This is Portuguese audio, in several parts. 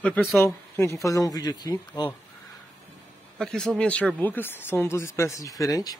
Oi pessoal, gente, vou fazer um vídeo aqui, ó. Aqui são minhas sherbucas, são duas espécies diferentes.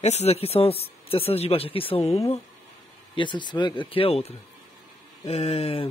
Essas aqui são, essas de baixo aqui são uma e essa de cima aqui é outra. É...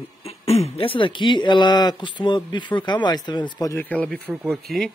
Essa daqui, ela costuma bifurcar mais, tá vendo? Você pode ver que ela bifurcou aqui.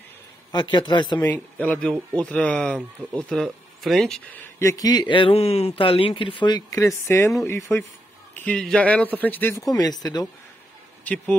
Aqui atrás também ela deu outra, outra frente. E aqui era um talinho que ele foi crescendo e foi... Que já era outra frente desde o começo, entendeu? Tipo,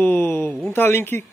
um talinho que,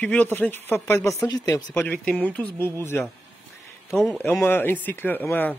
virou outra frente faz bastante tempo. Você pode ver que tem muitos bulbos já. Então é uma encicla, é uma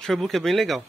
Sherbook é bem legal.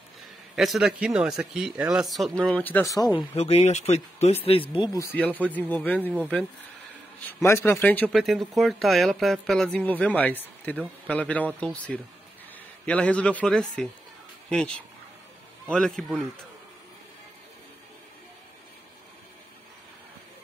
Essa daqui não, essa aqui ela só, normalmente dá só um. Eu ganhei acho que foi dois, três bulbos e ela foi desenvolvendo, desenvolvendo. Mais pra frente eu pretendo cortar ela pra, pra ela desenvolver mais, entendeu? Pra ela virar uma touceira. E ela resolveu florescer. Gente, olha que bonito.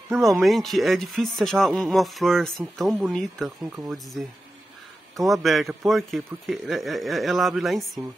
Normalmente é difícil você achar uma flor assim tão bonita, como que eu vou dizer? Tão aberta. Por quê? Porque é, é, ela abre lá em cima.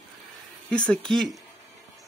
Isso aqui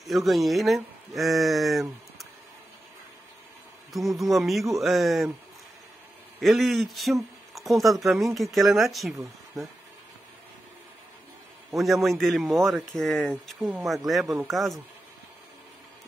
eu ganhei, né? É, de, um, de um amigo. É, ele tinha contado pra mim que, que ela é nativa, né? Onde a mãe dele mora, que é tipo uma gleba no caso,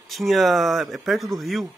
tinha. é perto do rio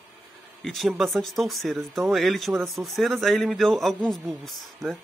e tinha bastante touceiras. Então ele tinha uma das touceiras, aí ele me deu alguns bulbos, né?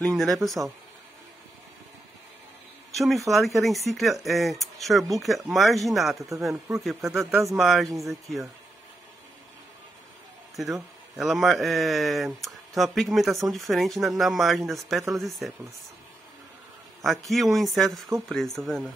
Linda, né, pessoal? Tinha me falado que era encíclia é, Sherbuckia marginata, tá vendo? Por quê? Por causa das margens aqui, ó. Entendeu? Ela é, tem uma pigmentação diferente na, na margem das pétalas e sépalas. Aqui o inseto ficou preso, tá vendo?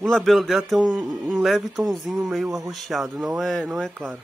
O labelo dela tem um, um, leve tonzinho meio arroxeado, não é, não é claro.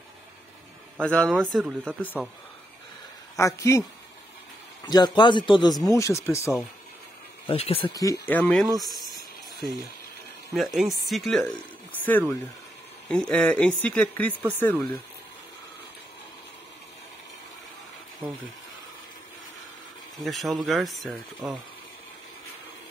Mas ela não é cerulha, tá pessoal? Aqui, já quase todas murchas, pessoal. Acho que essa aqui é a menos feia. Minha encíclia cerulha. É, encíclia crispa cerulha. Vamos ver. Tem que achar o lugar certo, ó.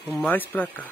Vamos mais pra cá.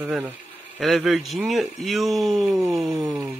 Tá vendo? Ela é verdinha e o...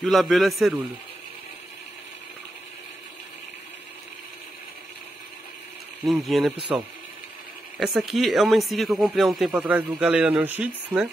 E o labelo é cerulho. Lindinha, né, pessoal? Essa aqui é uma encíclica que eu comprei há um tempo atrás do Galera Neurchites, né?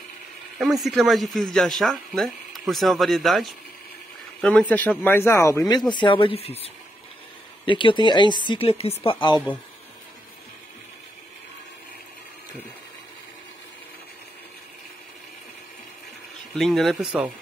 É uma encíclica mais difícil de achar, né? Por ser uma variedade. Normalmente você acha mais a alba, e mesmo assim a alba é difícil. E aqui eu tenho a encíclica crispa alba. Cadê? Linda, né, pessoal?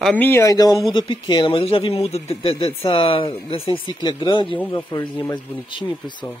A minha ainda é uma muda pequena, mas eu já vi muda de, de, dessa, dessa encíclia grande. Vamos ver a florzinha mais bonitinha, pessoal.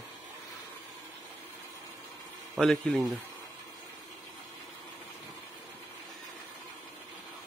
Olha que linda.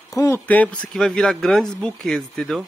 Com o tempo, isso aqui vai virar grandes buquês, entendeu?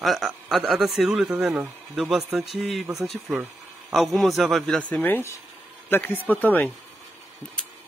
A, a, a, da cerulha, tá vendo? Deu bastante, bastante flor. Algumas já vai virar semente. Da crispa também.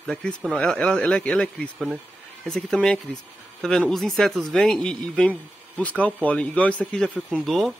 Da crispa não, ela, ela, ela, é, ela é crispa, né? Esse aqui também é crispo. Tá vendo? Os insetos vêm e, e vêm buscar o pólen. Igual esse aqui já fecundou.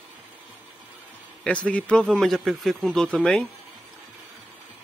Essa daqui provavelmente já fecundou também.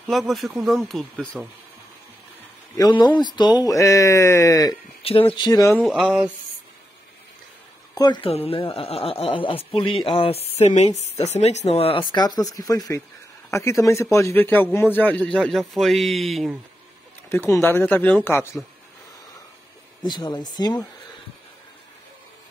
Logo vai fecundando tudo, pessoal. Eu não estou é, tirando, tirando as... Cortando, né? As, poli, as sementes, as sementes não, as cápsulas que foi feito. Aqui também você pode ver que algumas já, já, já foi fecundada, já está virando cápsula. Deixa ela lá em cima.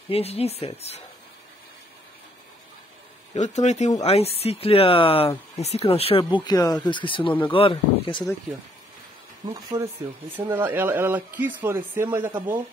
Gente de insetos. Eu também tenho a encíclia, encíclia não, que eu esqueci o nome agora, que é essa daqui, ó. Nunca floresceu. Esse ano ela, ela, ela, quis florescer, mas acabou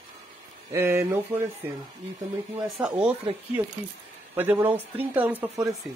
é, não florescendo. E também tenho essa outra aqui, ó, que vai demorar uns 30 anos para florescer.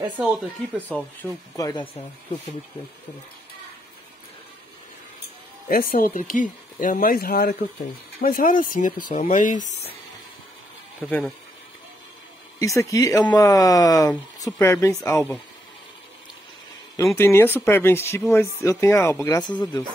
Essa outra aqui, pessoal, deixa eu guardar essa, que eu acabei de pegar. Essa outra aqui é a mais rara que eu tenho. Mais rara assim, né, pessoal? Mas... Tá vendo? Isso aqui é uma Superbens Alba. Eu não tenho nem a Superbens tipo, mas eu tenho a Alba, graças a Deus.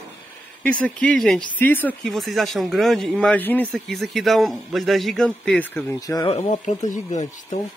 Isso aqui, gente, se isso aqui vocês acham grande, imagina isso aqui. Isso aqui dá, um, vai dar gigantesca, gente. É, é uma planta gigante. Então,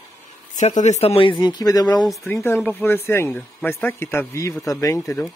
se ela tá desse tamanhozinho aqui, vai demorar uns 30 anos pra florescer ainda. Mas tá aqui, tá viva, tá bem, entendeu?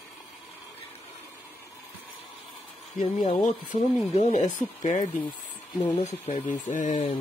E a minha outra, se eu não me engano, é Superdens Não, não é Superbens. É.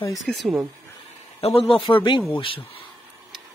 Ah, esqueci o nome. É uma de uma flor bem roxa.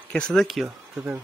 Que é essa daqui, ó. Tá vendo?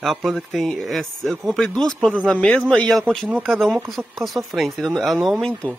É uma planta que tem. É, eu comprei duas plantas na mesma e ela continua cada uma com a sua, com a sua frente. Entendeu? Ela não aumentou.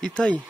E tá aí.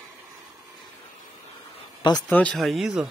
Bastante raiz, ó.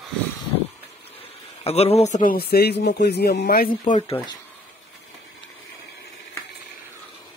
Agora eu vou mostrar pra vocês uma coisinha mais importante.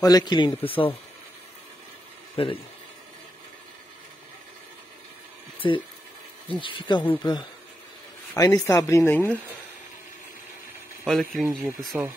Olha que lindo, pessoal. Pera aí. Você... Gente, fica ruim pra... Ainda está abrindo ainda. Olha que lindinha, pessoal.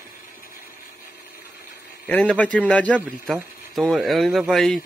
Ela ainda vai terminar de abrir, tá? Então ela ainda vai...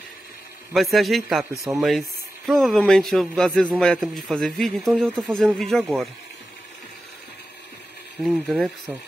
Vai se ajeitar, pessoal. Mas provavelmente eu, às vezes não vai dar tempo de fazer vídeo. Então já estou fazendo vídeo agora. Linda, né, pessoal?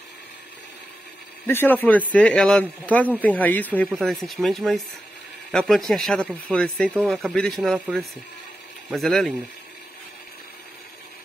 Deixei ela florescer, ela quase não tem raiz, foi replantada recentemente, mas é uma plantinha chata para florescer, então eu acabei deixando ela florescer. Mas ela é linda.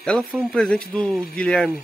Ela foi um presente do Guilherme.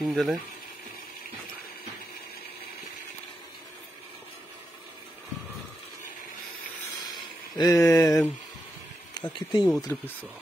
Linda, né? É... Aqui tem outra, pessoal.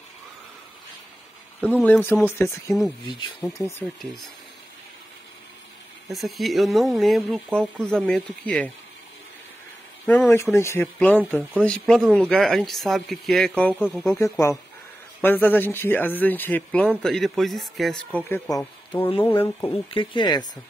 Eu não lembro se eu mostrei essa aqui no vídeo, não tenho certeza. Essa aqui eu não lembro qual cruzamento que é. Normalmente quando a gente replanta, quando a gente planta num lugar, a gente sabe o que, que é, qual, qual, qual que é qual. Mas às vezes, a gente, às vezes a gente replanta e depois esquece qual que é qual. Então eu não lembro o que, que é essa.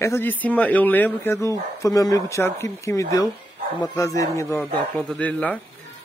Essa de cima eu lembro que é do. Foi meu amigo Thiago que, que me deu uma traseirinha da, da planta dele lá.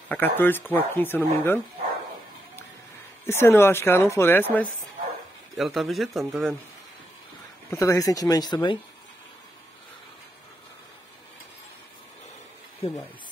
A 14 com a 15 se eu não me engano. Esse ano eu acho que ela não floresce, mas ela tá vegetando, tá vendo? Plantada recentemente também. O que mais?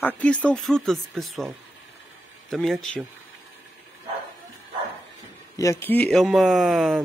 Aqui estão frutas, pessoal, da minha tia. E aqui é uma...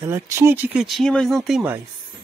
Ela tinha etiquetinha, mas não tem mais.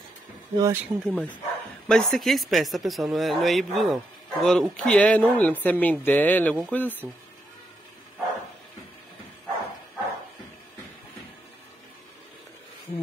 Eu acho que não tem mais. Mas isso aqui é espécie, tá, pessoal? Não é, não é híbrido, não. Agora, o que é, não lembro. Se é Mendele, alguma coisa assim.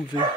Vamos ver.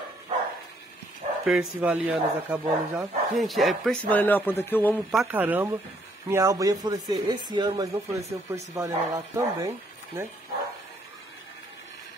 Persivalianas acabando já. Gente, é, Persivaliana é uma planta que eu amo pra caramba. Minha alba ia florescer esse ano, mas não floresceu Persivaliana lá também, né?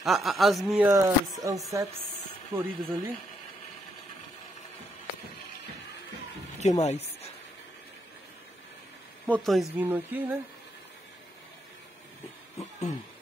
A, a, as minhas Anseps floridas ali. O que mais? Botões vindo aqui, né?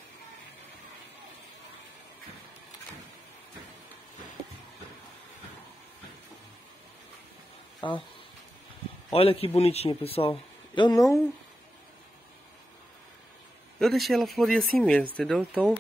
Ah, olha que bonitinha, pessoal. Eu não... Eu deixei ela florir assim mesmo, entendeu? Então...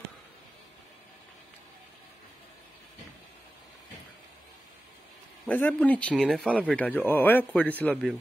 Mas é bonitinha, né? Fala a verdade. Olha a cor desse labelo.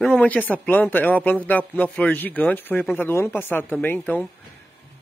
Normalmente essa planta é uma planta que dá uma flor gigante. Foi replantada o ano passado também, então...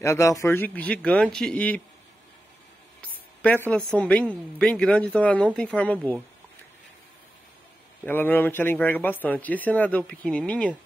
Ela dá uma flor gigante e... Pétalas são bem, bem grandes, então ela não tem forma boa. Ela normalmente ela enverga bastante. Esse deu pequenininha.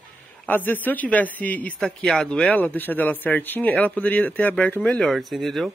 Às vezes se eu tivesse estaqueado ela, deixado ela certinha, ela poderia ter aberto melhor, entendeu?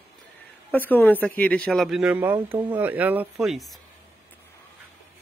Mas como eu não estaquei e deixei ela abrir normal, então ela, ela foi isso.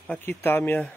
Aqui tá a minha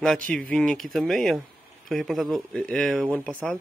nativinha aqui também, ó. Foi replantado é, o ano passado.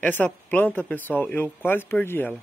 Essa planta, pessoal, eu quase perdi ela.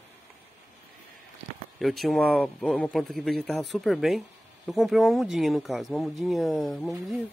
Eu tinha uma, uma planta que vegetava super bem. Eu comprei uma mudinha no caso, uma mudinha, uma mudinha,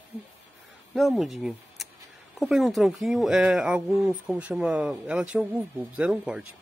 não é uma mudinha. Comprei num tronquinho, é, alguns, como chama, ela tinha alguns bulbos, era um corte.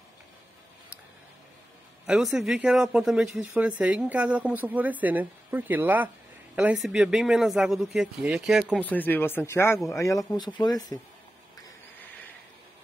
Aí você via que era uma planta meio difícil de florescer, aí em casa ela começou a florescer, né? Porque lá ela recebia bem menos água do que aqui. Aí aqui começou a receber bastante água, aí ela começou a florescer.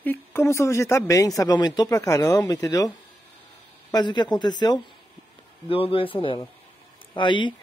E começou a vegetar bem, sabe? Aumentou pra caramba, entendeu? Mas o que aconteceu? Deu uma doença nela. Aí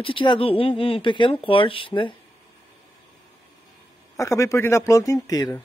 eu tinha tirado um, um pequeno corte, né? Acabei perdendo a planta inteira.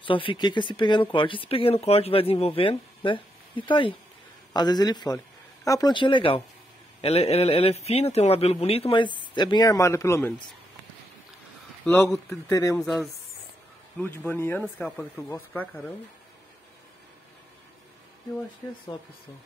Só fiquei com esse pequeno corte. Esse pequeno corte vai desenvolvendo, né? E tá aí. Às vezes ele flore. É uma plantinha legal. Ela, ela, ela, é fina, tem um labelo bonito, mas é bem armada pelo menos. Logo teremos as ludbanianas, que é uma planta que eu gosto pra caramba. Eu acho que é só, pessoal.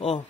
Ó.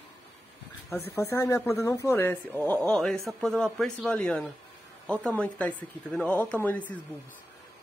Você fala assim, ah, minha planta não floresce. Ó, ó, essa planta é uma persivaliana. Olha o tamanho que tá isso aqui, tá vendo? Olha o tamanho desses bulbos.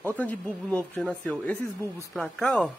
Olha o tanto de bulbo novo que já nasceu. Esses bulbos pra cá, ó,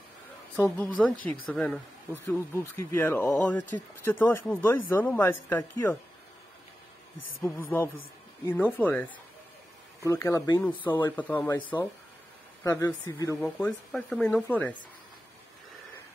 são bulbos antigos, tá vendo? Os, os bulbos que vieram. Ó, já, já estão acho que uns dois anos mais que tá aqui, ó. Esses bulbos novos e não floresce. Coloquei ela bem no sol aí pra tomar mais sol. Pra ver se vira alguma coisa, mas também não floresce.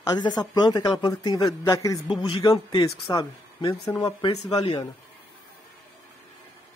Às vezes essa planta é aquela planta que tem daqueles bulbos gigantescos, sabe? Mesmo sendo uma persivaliana.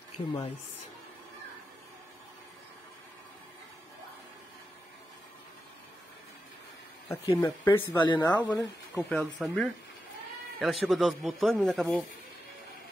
O que mais? Aqui é minha Persivaliana alva, né? Comprei ela do Samir. Ela chegou a dar os botões, mas acabou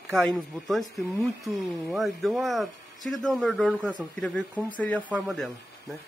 caindo os botões. Fiquei muito... Ai, deu uma... Chega a dar uma dor no coração. Queria ver como seria a forma dela, né?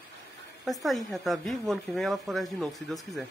Mas tá aí, ela tá viva. Ano que vem ela floresce de novo, se Deus quiser.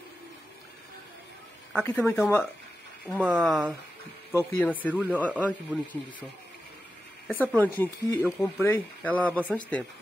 Aqui também tá uma... Uma... Valkyria na cerulha. Olha que bonitinho, pessoal. Essa plantinha aqui eu comprei ela há bastante tempo.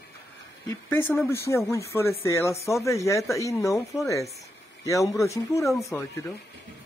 E pensa na bichinha ruim de florescer. Ela só vegeta e não floresce. E é um brotinho por ano só, entendeu?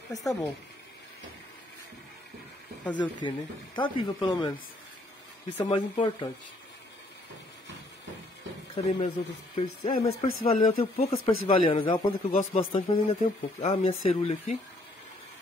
Mas tá bom. Fazer o que, né? Tá viva pelo menos. Isso é o mais importante. Cadê minhas outras persi... É, mas persivalianas, eu tenho poucas persivalianas. É uma planta que eu gosto bastante, mas ainda tenho pouco. Ah, minha cerulha aqui.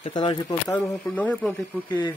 Já tá na hora de replantar. Eu não, não replantei porque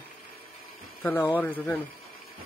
tá na hora, tá vendo?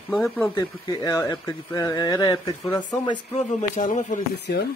Não replantei porque é época de, é, era época de floração, mas provavelmente ela não vai florescer esse ano.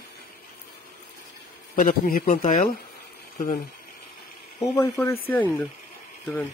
Vai dar pra me replantar ela. Tá vendo? Ou vai florescer ainda. Tá vendo?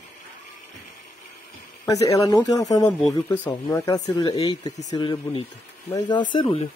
Mas ela não tem uma forma boa, viu, pessoal? Não é aquela cerulha... Eita, que cerulha bonita. Mas é uma cerulha.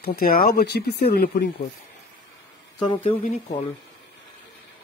Então tem a alba, tipo e cerulha por enquanto. Só não tem o vinicolor.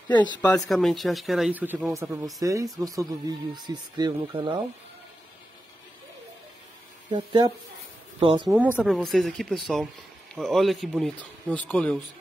Gente, basicamente acho que era isso que eu tinha pra mostrar pra vocês. Gostou do vídeo, se inscreva no canal. E até a próxima. Vou mostrar pra vocês aqui, pessoal. Olha que bonito, meus coleus.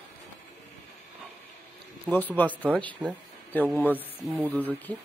Gosto bastante, né? Tem algumas mudas aqui.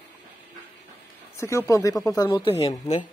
Isso aqui eu plantei para plantar no meu terreno, né?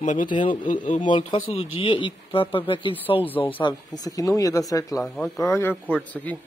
Mas meu terreno eu, eu molho quase todo dia e pra, pra aquele solzão, sabe? Isso aqui não ia dar certo lá. Olha, olha a cor disso aqui.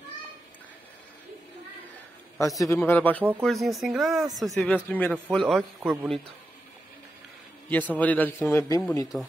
Aí você vê uma velha abaixo uma corzinha sem graça. Você vê as primeiras folhas. Olha que cor bonita. E essa variedade aqui também é bem bonita, ó.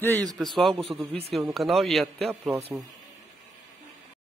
E é isso, pessoal. Gostou do vídeo? Se inscreva no canal e até a próxima.